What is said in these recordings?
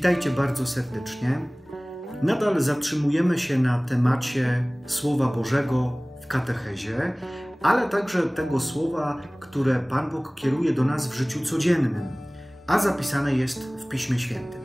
Witajcie bardzo serdecznie. Nadal zatrzymujemy się na temacie Słowa Bożego w katechezie, ale także tego słowa, które Pan Bóg kieruje do nas w życiu codziennym, a zapisane jest w Piśmie Świętym.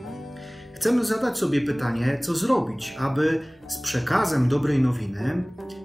Chcemy zadać sobie pytanie, co zrobić, aby z przekazem dobrej nowiny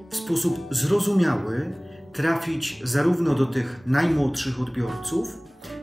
w sposób zrozumiały trafić zarówno do tych najmłodszych odbiorców,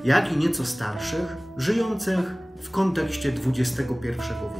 jak i nieco starszych, żyjących w kontekście XXI wieku.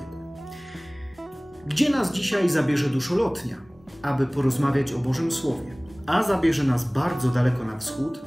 Gdzie nas dzisiaj zabierze duszolotnia, aby porozmawiać o Bożym Słowie? A zabierze nas bardzo daleko na wschód,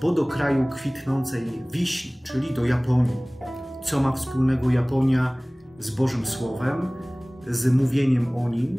bo do kraju kwitnącej wiśni, czyli do Japonii. Co ma wspólnego Japonia z Bożym Słowem, z mówieniem o nim,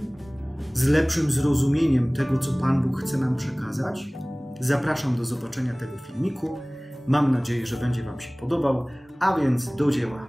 z lepszym zrozumieniem tego, co Pan Bóg chce nam przekazać? Zapraszam do zobaczenia tego filmiku. Mam nadzieję, że będzie Wam się podobał, a więc do dzieła.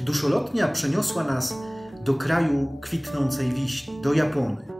Duszolotnia przeniosła nas do kraju kwitnącej wiśni, do Japonii.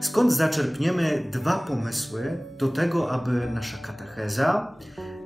Skąd zaczerpniemy dwa pomysły do tego, aby nasza katecheza,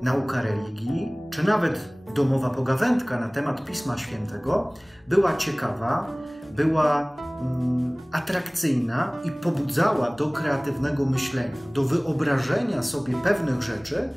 nauka religii, czy nawet domowa pogawędka na temat Pisma Świętego była ciekawa, była mm, atrakcyjna i pobudzała do kreatywnego myślenia, do wyobrażenia sobie pewnych rzeczy,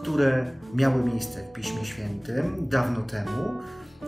które miały miejsce w Piśmie Świętym dawno temu,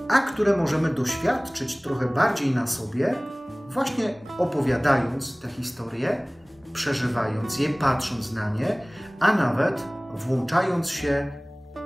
a które możemy doświadczyć trochę bardziej na sobie, właśnie opowiadając te historie, przeżywając je, patrząc na nie, a nawet włączając się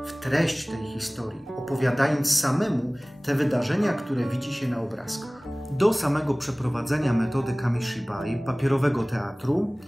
w treść tej historii, opowiadając samemu te wydarzenia, które widzi się na obrazkach. Do samego przeprowadzenia metody Kamishibai, papierowego teatru,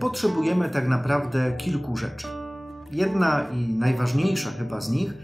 potrzebujemy tak naprawdę kilku rzeczy. Jedna i najważniejsza chyba z nich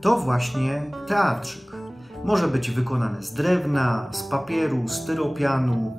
to właśnie teatrzyk. Może być wykonany z drewna, z papieru, styropianu,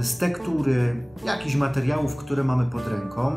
z tektury, jakichś materiałów, które mamy pod ręką,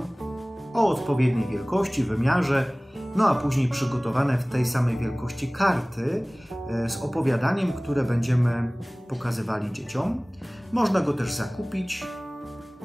o odpowiedniej wielkości, wymiarze, no a później przygotowane w tej samej wielkości karty e, z opowiadaniem, które będziemy pokazywali dzieciom. Można go też zakupić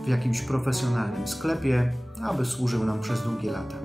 w jakimś profesjonalnym sklepie, aby służył nam przez długie lata.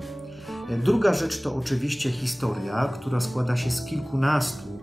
Druga rzecz to oczywiście historia, która składa się z kilkunastu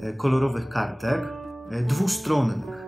e, kolorowych kartek e, dwustronnych.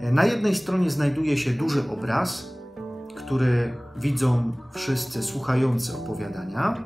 E, na jednej stronie znajduje się duży obraz, który widzą wszyscy słuchający opowiadania.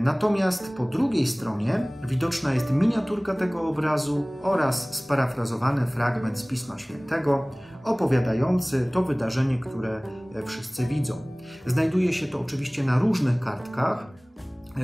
Natomiast po drugiej stronie widoczna jest miniaturka tego obrazu oraz sparafrazowany fragment z Pisma Świętego opowiadający to wydarzenie, które wszyscy widzą. Znajduje się to oczywiście na różnych kartkach,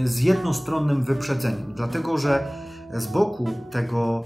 z jednostronnym wyprzedzeniem, dlatego że z boku tego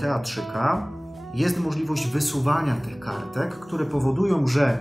teatrzyka jest możliwość wysuwania tych kartek, które powodują, że e,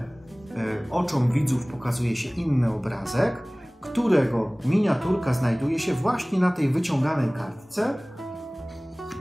oczom widzów pokazuje się inny obrazek, którego miniaturka znajduje się właśnie na tej wyciąganej kartce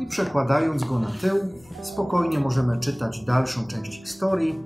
i przekładając go na tył, spokojnie możemy czytać dalszą część historii,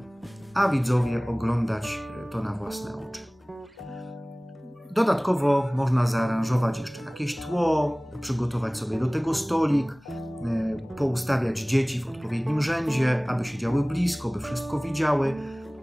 a widzowie oglądać to na własne oczy. Dodatkowo można zaaranżować jeszcze jakieś tło, przygotować sobie do tego stolik, e, poustawiać dzieci w odpowiednim rzędzie, aby siedziały blisko, by wszystko widziały.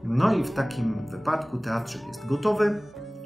No i w takim wypadku teatrzyk jest gotowy,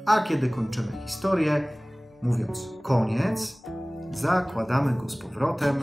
a kiedy kończymy historię, mówiąc koniec, zakładamy go z powrotem,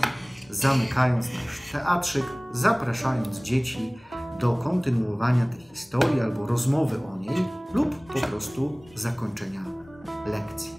zamykając nasz teatrzyk, zapraszając dzieci do kontynuowania tej historii albo rozmowy o niej lub po prostu zakończenia lekcji.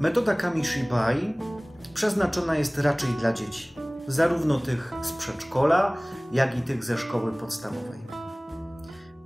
Metoda Kamishibai przeznaczona jest raczej dla dzieci, zarówno tych z przedszkola, jak i tych ze szkoły podstawowej.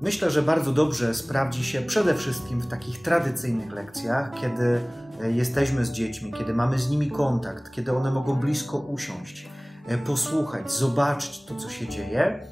Myślę, że bardzo dobrze sprawdzi się przede wszystkim w takich tradycyjnych lekcjach, kiedy e, jesteśmy z dziećmi, kiedy mamy z nimi kontakt, kiedy one mogą blisko usiąść, e, posłuchać, zobaczyć to, co się dzieje,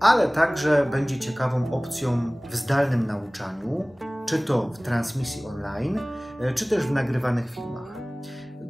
ale także będzie ciekawą opcją w zdalnym nauczaniu, czy to w transmisji online, e, czy też w nagrywanych filmach.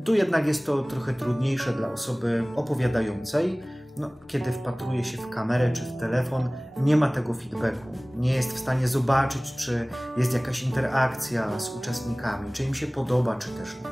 Tu jednak jest to trochę trudniejsze dla osoby opowiadającej. No, kiedy wpatruje się w kamerę czy w telefon, nie ma tego feedbacku. Nie jest w stanie zobaczyć, czy jest jakaś interakcja z uczestnikami, czy im się podoba, czy też nie.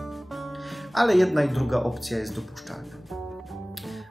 Ale jedna i druga opcja jest dopuszczalna.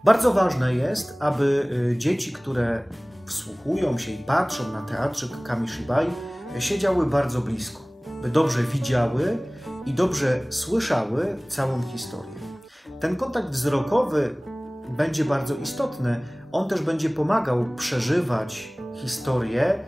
Bardzo ważne jest, aby y, dzieci, które wsłuchują się i patrzą na teatrzyk Kamishibai, siedziały bardzo blisko, by dobrze widziały i dobrze słyszały całą historię. Ten kontakt wzrokowy będzie bardzo istotny. On też będzie pomagał przeżywać historię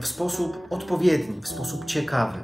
w sposób odpowiedni, w sposób ciekawy.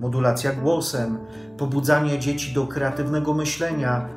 Modulacja głosem, pobudzanie dzieci do kreatywnego myślenia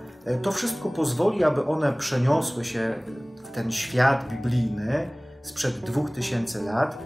to wszystko pozwoli, aby one przeniosły się w ten świat biblijny sprzed 2000 lat.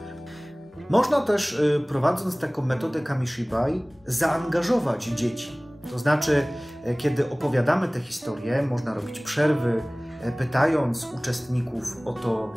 Można też, y, prowadząc taką metodę Kamishibai, zaangażować dzieci. To znaczy, y, kiedy opowiadamy tę historię, można robić przerwy, y, pytając uczestników o to,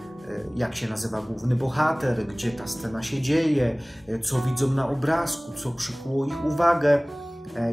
jak się nazywa główny bohater, gdzie ta scena się dzieje, co widzą na obrazku, co przykuło ich uwagę.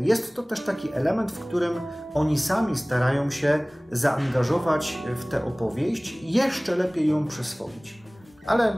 Jest to też taki element, w którym oni sami starają się zaangażować w tę opowieść i jeszcze lepiej ją przyswoić. Ale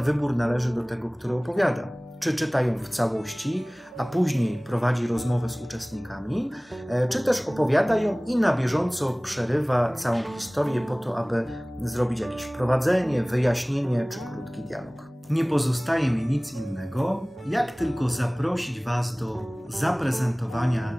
wybór należy do tego, który opowiada. Czy czytają w całości, a później prowadzi rozmowę z uczestnikami, e, czy też opowiada ją i na bieżąco przerywa całą historię po to, aby zrobić jakieś wprowadzenie, wyjaśnienie czy krótki dialog. Nie pozostaje mi nic innego, jak tylko zaprosić Was do zaprezentowania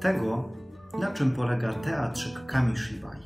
tego, na czym polega teatrzyk Kamishibai.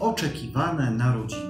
Oczekiwane narodziny.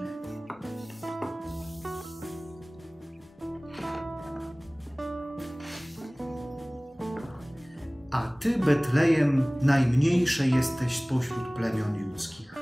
Ty, Betlejem, najmniejsze jesteś spośród plemion ludzkich.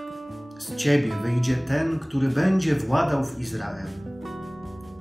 Z ciebie wyjdzie ten, który będzie władał w Izraelu.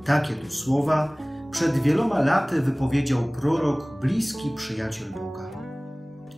Takie tu słowa przed wieloma laty wypowiedział prorok, bliski przyjaciel Boga.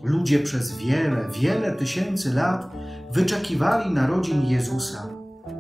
Ludzie przez wiele, wiele tysięcy lat wyczekiwali narodzin Jezusa,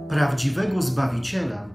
prawdziwego Zbawiciela,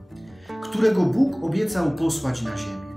którego Bóg obiecał posłać na ziemię.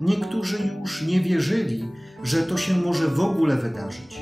Niektórzy już nie wierzyli, że to się może w ogóle wydarzyć,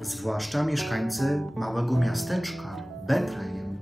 zwłaszcza mieszkańcy małego miasteczka Betlejem.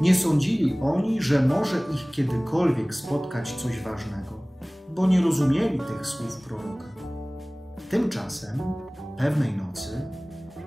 Nie sądzili oni, że może ich kiedykolwiek spotkać coś ważnego, bo nie rozumieli tych słów proroka. Tymczasem, pewnej nocy,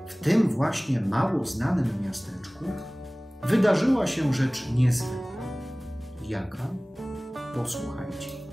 w tym właśnie mało znanym miasteczku, wydarzyła się rzecz niezwykła. Jaka? Posłuchajcie.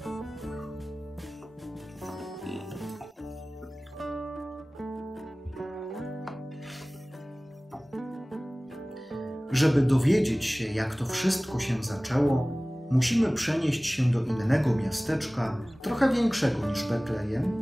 Żeby dowiedzieć się, jak to wszystko się zaczęło, musimy przenieść się do innego miasteczka, trochę większego niż Betlejem,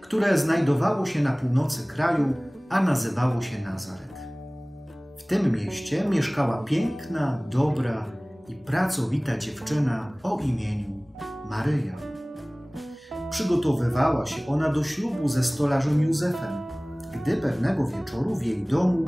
które znajdowało się na północy kraju, a nazywało się Nazaret. W tym mieście mieszkała piękna, dobra i pracowita dziewczyna o imieniu Maryja. Przygotowywała się ona do ślubu ze stolarzem Józefem, gdy pewnego wieczoru w jej domu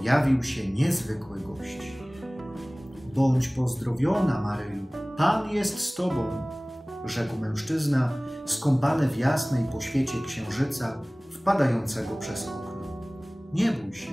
pojawił się niezwykły gość. Bądź pozdrowiona, Maryju, Pan jest z Tobą, rzekł mężczyzna, skąpany w jasnej poświecie księżyca wpadającego przez okno. Nie bój się.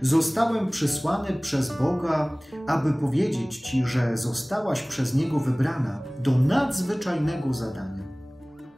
Zostałem przysłany przez Boga, aby powiedzieć Ci, że zostałaś przez Niego wybrana do nadzwyczajnego zadania.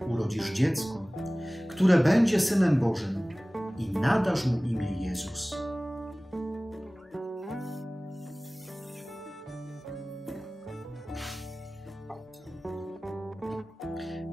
Urodzisz dziecko, które będzie Synem Bożym i nadasz mu imię Jezus.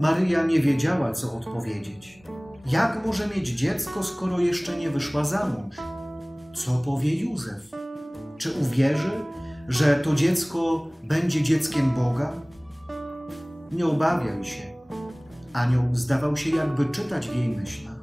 Maryja nie wiedziała, co odpowiedzieć. Jak może mieć dziecko, skoro jeszcze nie wyszła za mąż? Co powie Józef? Czy uwierzy, że to dziecko będzie dzieckiem Boga? Nie obawiaj się. Anioł zdawał się jakby czytać w jej myślach.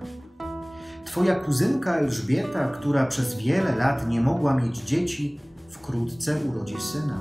Twoja kuzynka Elżbieta, która przez wiele lat nie mogła mieć dzieci, wkrótce urodzi syna.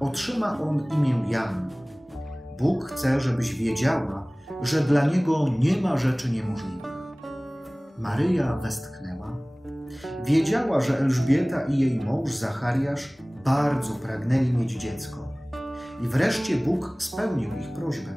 Otrzyma on imię Jan Bóg chce, żebyś wiedziała, że dla Niego nie ma rzeczy niemożliwych. Maryja westchnęła. Wiedziała, że Elżbieta i jej mąż Zachariasz bardzo pragnęli mieć dziecko. I wreszcie Bóg spełnił ich prośbę.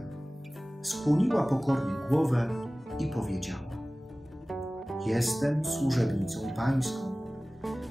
Skłoniła pokornie głowę i powiedziała: Jestem służebnicą Pańską.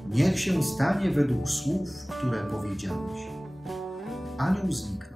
Niech się stanie według słów, które powiedziałeś. Anioł zniknął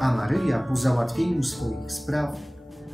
a Maryja po załatwieniu swoich spraw,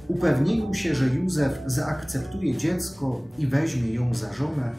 upewnieniu się, że Józef zaakceptuje dziecko i weźmie ją za żonę,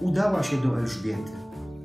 udała się do Elżbiety,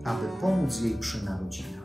aby pomóc jej przy narodzinach.